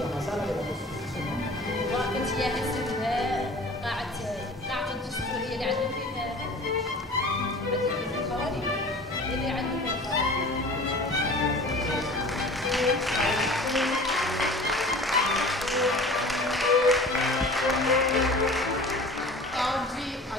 Garcia Masala de la Constitución.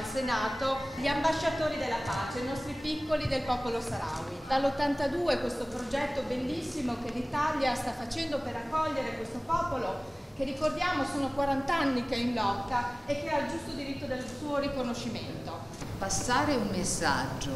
Senato gli ambasciatori della pace, i nostri piccoli del popolo sarawi. Dall'82 questo progetto bellissimo che l'Italia sta facendo per accogliere questo popolo che ricordiamo sono 40 anni che è in lotta e che ha il giusto diritto del suo riconoscimento. Passare un messaggio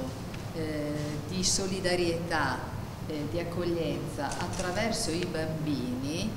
eh, di solidarietà, eh, di accoglienza attraverso i bambini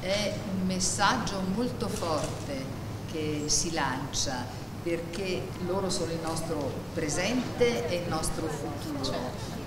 è un messaggio molto forte che si lancia perché loro sono il nostro presente e il nostro futuro.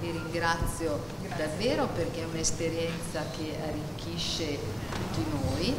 Vi ringrazio davvero perché è un'esperienza che arricchisce tutti noi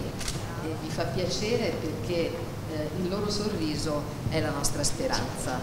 e vi fa piacere perché eh, il loro sorriso è la nostra speranza.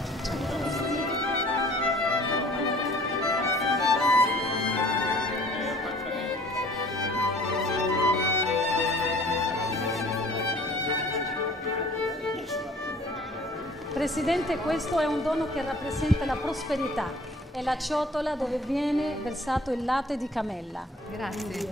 Presidente, questo è un dono che rappresenta la prosperità. È la ciotola dove viene versato il latte di camella. Grazie.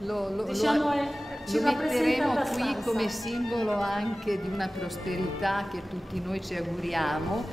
Lo, lo, diciamo lo, è, ci lo metteremo qui come simbolo anche di una prosperità che tutti noi ci auguriamo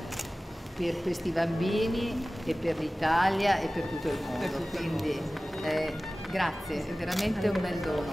per questi bambini e per l'Italia e per tutto il mondo. Quindi eh, grazie, è veramente un bel dono.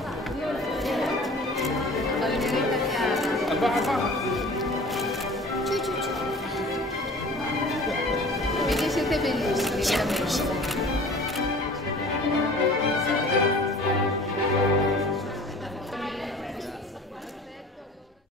Italiana.